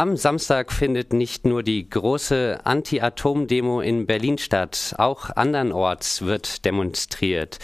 Am Samstag findet nicht nur die große Anti-Atom-Demo in Berlin statt, auch andernorts wird demonstriert.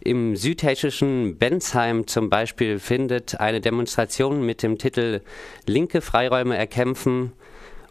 Im südhessischen Bensheim zum Beispiel findet eine Demonstration mit dem Titel Linke Freiräume erkämpfen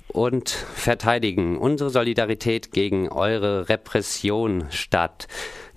und verteidigen unsere Solidarität gegen eure Repression statt.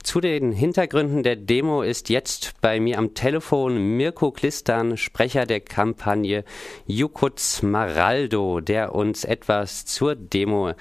Zu den Hintergründen der Demo ist jetzt bei mir am Telefon Mirko Klistan, Sprecher der Kampagne Jukutz Maraldo, der uns etwas zur Demo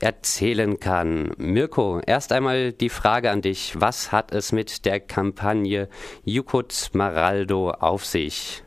erzählen kann. Mirko, erst einmal die Frage an dich. Was hat es mit der Kampagne Jukutz Maraldo auf sich?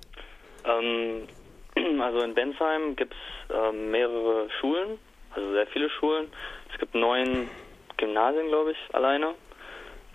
Ähm, also in Bensheim gibt es äh, mehrere Schulen, also sehr viele Schulen. Es gibt neun Gymnasien, glaube ich, alleine.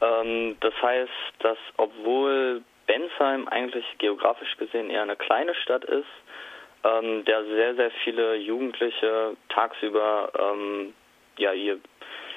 Ähm, das heißt, dass obwohl Bensheim eigentlich geografisch gesehen eher eine kleine Stadt ist, ähm, der sehr, sehr viele Jugendliche tagsüber ähm, ja, ihr,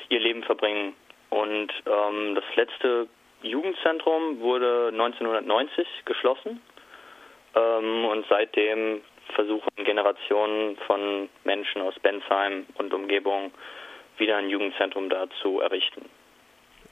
ihr Leben verbringen. Und ähm, das letzte Jugendzentrum wurde 1990 geschlossen ähm, und seitdem versuchen Generationen von Menschen aus Bensheim und Umgebung wieder ein Jugendzentrum da zu errichten.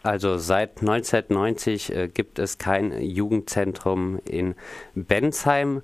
Also seit 1990 äh, gibt es kein Jugendzentrum in Bensheim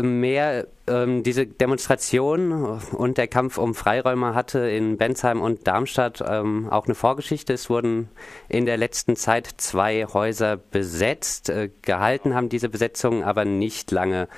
mehr. Ähm, diese Demonstration und der Kampf um Freiräume hatte in Bensheim und Darmstadt ähm, auch eine Vorgeschichte. Es wurden in der letzten Zeit zwei Häuser besetzt. Äh, gehalten haben diese Besetzungen aber nicht lange.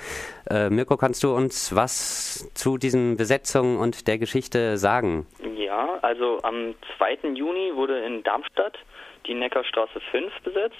Äh, Mirko, kannst du uns was zu diesen Besetzungen und der Geschichte sagen? Ja, also am 2. Juni wurde in Darmstadt die Neckarstraße 5 besetzt.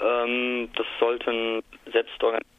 Ähm, das sollte ein selbstorganisiertes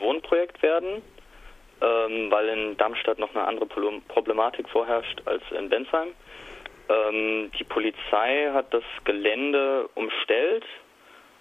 Wohnprojekt werden, ähm, weil in Darmstadt noch eine andere Problematik vorherrscht als in Bensheim. Ähm, die Polizei hat das Gelände umstellt,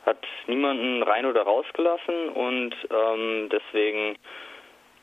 hat niemanden rein oder rausgelassen und ähm, deswegen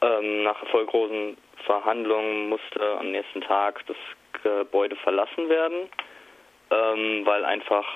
ähm, nach erfolglosen Verhandlungen musste am nächsten Tag das Gebäude verlassen werden ähm, weil einfach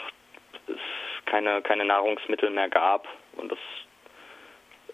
es keine, keine Nahrungsmittel mehr gab und es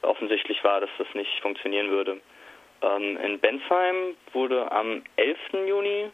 offensichtlich war, dass das nicht funktionieren würde. Ähm, in Bensheim wurde am 11. Juni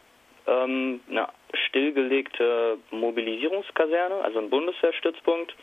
ähm, eine stillgelegte Mobilisierungskaserne, also ein Bundeswehrstützpunkt,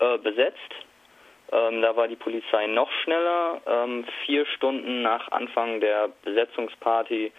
äh, besetzt. Ähm, da war die Polizei noch schneller. Ähm, vier Stunden nach Anfang der Besetzungsparty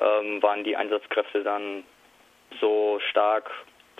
ähm, waren die Einsatzkräfte dann so stark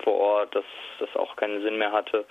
vor Ort, dass das auch keinen Sinn mehr hatte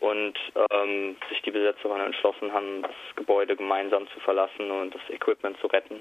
und ähm, sich die Besetzer dann entschlossen haben, das Gebäude gemeinsam zu verlassen und das Equipment zu retten.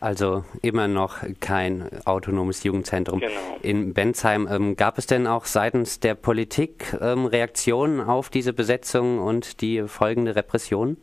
Also immer noch kein autonomes Jugendzentrum. Genau. In Bensheim ähm, gab es denn auch seitens der Politik ähm, Reaktionen auf diese Besetzung und die folgende Repression?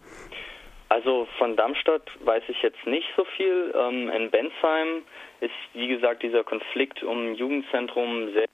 Also von Darmstadt weiß ich jetzt nicht so viel. Ähm, in Bensheim ist, wie gesagt, dieser Konflikt um Jugendzentrum sehr,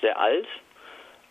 sehr alt.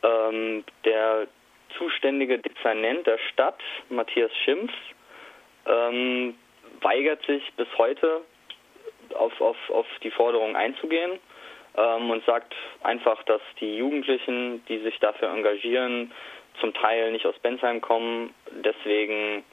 Ähm, der zuständige Dezernent der Stadt, Matthias Schimpf, ähm, weigert sich bis heute auf, auf, auf die Forderung einzugehen ähm, und sagt einfach, dass die Jugendlichen, die sich dafür engagieren, zum Teil nicht aus Bensheim kommen. Deswegen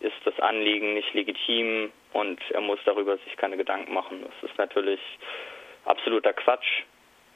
ist das Anliegen nicht legitim und er muss darüber sich keine Gedanken machen. Das ist natürlich absoluter Quatsch.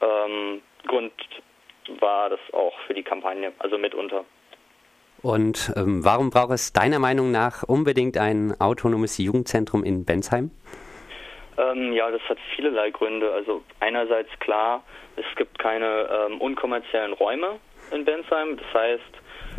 Ähm, Grund war das auch für die Kampagne, also mitunter. Und ähm, warum braucht es deiner Meinung nach unbedingt ein autonomes Jugendzentrum in Bensheim? Ähm, ja, das hat vielerlei Gründe. Also einerseits klar, es gibt keine ähm, unkommerziellen Räume in Bensheim. Das heißt,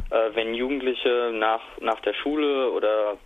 äh, wenn Jugendliche nach, nach der Schule oder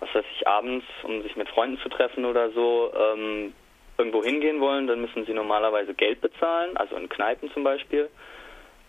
was weiß ich, abends, um sich mit Freunden zu treffen oder so, ähm, irgendwo hingehen wollen, dann müssen sie normalerweise Geld bezahlen, also in Kneipen zum Beispiel.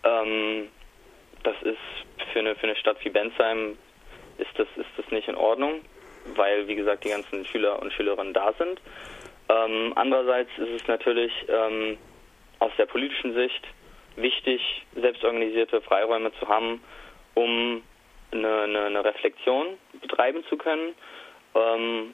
Ähm, das ist für eine, für eine Stadt wie Bensheim ist das, ist das nicht in Ordnung, weil, wie gesagt, die ganzen Schüler und Schülerinnen da sind. Ähm, andererseits ist es natürlich ähm, aus der politischen Sicht wichtig, selbstorganisierte Freiräume zu haben, um eine, eine, eine Reflexion betreiben zu können ähm,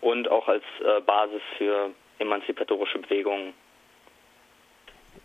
und auch als äh, Basis für emanzipatorische Bewegungen.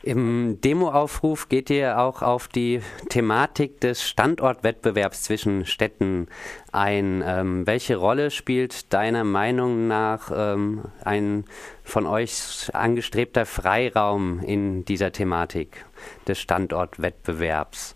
Im Demoaufruf geht ihr auch auf die Thematik des Standortwettbewerbs zwischen Städten ein. Ähm, welche Rolle spielt deiner Meinung nach ähm, ein von euch angestrebter Freiraum in dieser Thematik des Standortwettbewerbs?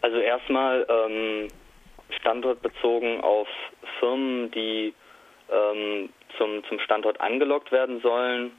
Also erstmal ähm, standortbezogen auf Firmen, die ähm, zum, zum Standort angelockt werden sollen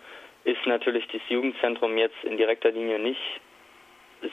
ist natürlich das Jugendzentrum jetzt in direkter Linie nicht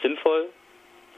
sinnvoll,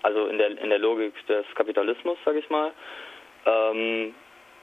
also in der, in der Logik des Kapitalismus, sage ich mal. Ähm,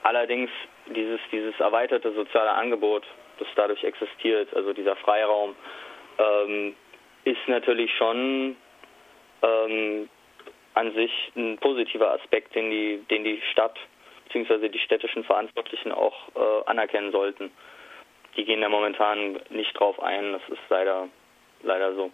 allerdings dieses, dieses erweiterte soziale Angebot, das dadurch existiert, also dieser Freiraum, ähm, ist natürlich schon ähm, an sich ein positiver Aspekt, den die, den die Stadt bzw. die städtischen Verantwortlichen auch äh, anerkennen sollten die gehen da momentan nicht drauf ein. Das ist leider, leider so.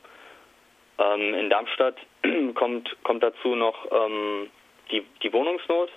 Ähm, in Darmstadt kommt, kommt dazu noch ähm, die, die Wohnungsnot,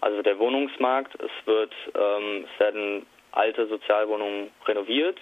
also der Wohnungsmarkt. Es, wird, ähm, es werden alte Sozialwohnungen renoviert.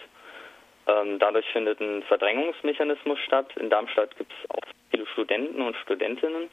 Ähm, dadurch findet ein Verdrängungsmechanismus statt. In Darmstadt gibt es auch viele Studenten und Studentinnen.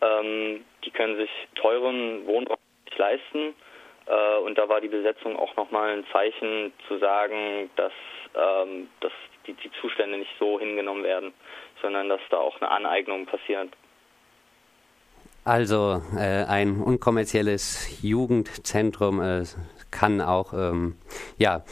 Ähm, die können sich teuren Wohnraum leisten äh, und da war die Besetzung auch nochmal ein Zeichen zu sagen, dass, ähm, dass die, die Zustände nicht so hingenommen werden, sondern dass da auch eine Aneignung passiert. Also äh, ein unkommerzielles Jugendzentrum äh, kann auch ähm, ja,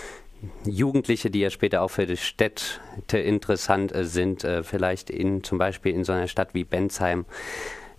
Jugendliche, die ja später auch für die Städte interessant äh, sind, äh, vielleicht in, zum Beispiel in so einer Stadt wie Bensheim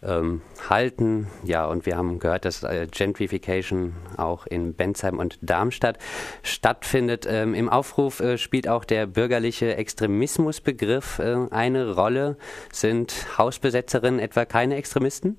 ähm, halten. Ja, und wir haben gehört, dass äh, Gentrification auch in Bensheim und Darmstadt stattfindet. Ähm, Im Aufruf äh, spielt auch der bürgerliche Extremismusbegriff äh, eine Rolle. Sind Hausbesetzerinnen etwa keine Extremisten?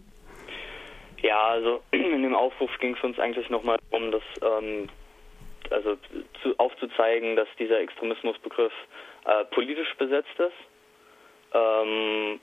Ja, also in dem Aufruf ging es uns eigentlich nochmal darum, das ähm, also zu, aufzuzeigen, dass dieser Extremismusbegriff äh, politisch besetzt ist. Ähm,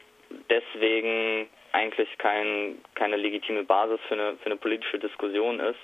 deswegen eigentlich kein, keine legitime Basis für eine, für eine politische Diskussion ist,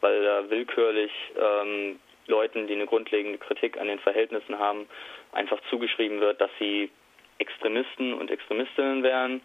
weil da willkürlich ähm, Leuten, die eine grundlegende Kritik an den Verhältnissen haben, einfach zugeschrieben wird, dass sie Extremisten und Extremistinnen wären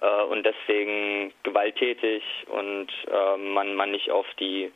äh, und deswegen gewalttätig und äh, man, man nicht auf die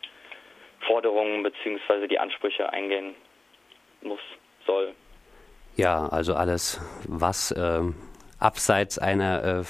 Forderungen bzw. die Ansprüche eingehen muss, soll. Ja, also alles, was äh, abseits einer äh,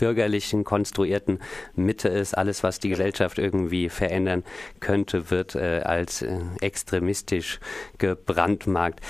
bürgerlichen, konstruierten Mitte ist. Alles, was die Gesellschaft irgendwie verändern könnte, wird äh, als äh, extremistisch gebrandmarkt.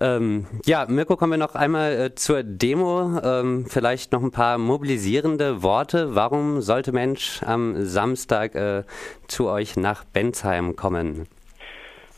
Ähm, ja, Mirko, kommen wir noch einmal äh, zur Demo. Ähm, vielleicht noch ein paar mobilisierende Worte. Warum sollte Mensch am Samstag äh, zu euch nach Bensheim kommen?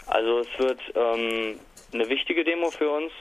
Also es wird ähm, eine wichtige Demo für uns,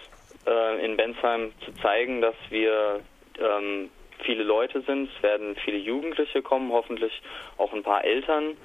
äh, in Bensheim zu zeigen, dass wir ähm, viele Leute sind. Es werden viele Jugendliche kommen, hoffentlich auch ein paar Eltern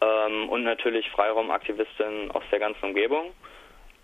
ähm, und natürlich Freiraumaktivistinnen aus der ganzen Umgebung.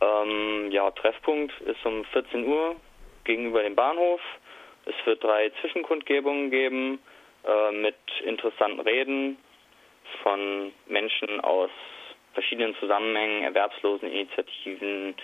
Ähm, ja, Treffpunkt ist um 14 Uhr gegenüber dem Bahnhof. Es wird drei Zwischenkundgebungen geben äh, mit interessanten Reden von Menschen aus verschiedenen Zusammenhängen, Erwerbsloseninitiativen,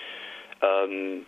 ähm,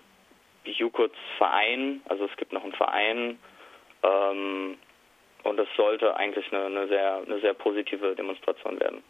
Jukuts Verein, also es gibt noch einen Verein, ähm, und es sollte eigentlich eine, eine, sehr, eine sehr positive Demonstration werden.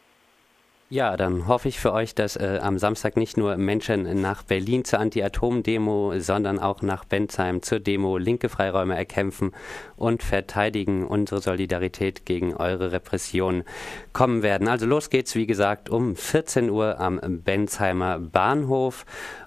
Ja, dann hoffe ich für euch, dass äh, am Samstag nicht nur Menschen nach Berlin zur Anti-Atom-Demo, sondern auch nach Bensheim zur Demo linke Freiräume erkämpfen und verteidigen unsere Solidarität gegen eure Repression kommen werden. Also los geht's, wie gesagt, um 14 Uhr am Bensheimer Bahnhof.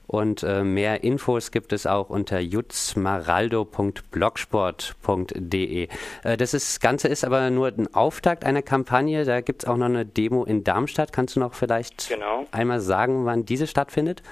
Und äh, mehr Infos gibt es auch unter jutzmaraldo.blogsport.de. Äh, das ist, Ganze ist aber nur ein Auftakt einer Kampagne. Da gibt es auch noch eine Demo in Darmstadt. Kannst du noch vielleicht genau. einmal sagen, wann diese stattfindet?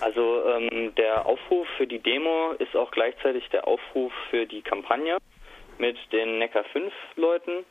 Also ähm, der Aufruf für die Demo ist auch gleichzeitig der Aufruf für die Kampagne mit den Neckar 5 Leuten.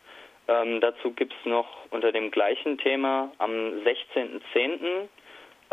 Ähm, dazu gibt es noch unter dem gleichen Thema am 16.10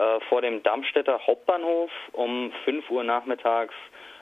äh, vor dem Darmstädter Hauptbahnhof um 5 Uhr nachmittags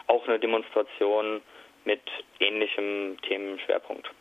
auch eine Demonstration mit ähnlichem Themenschwerpunkt.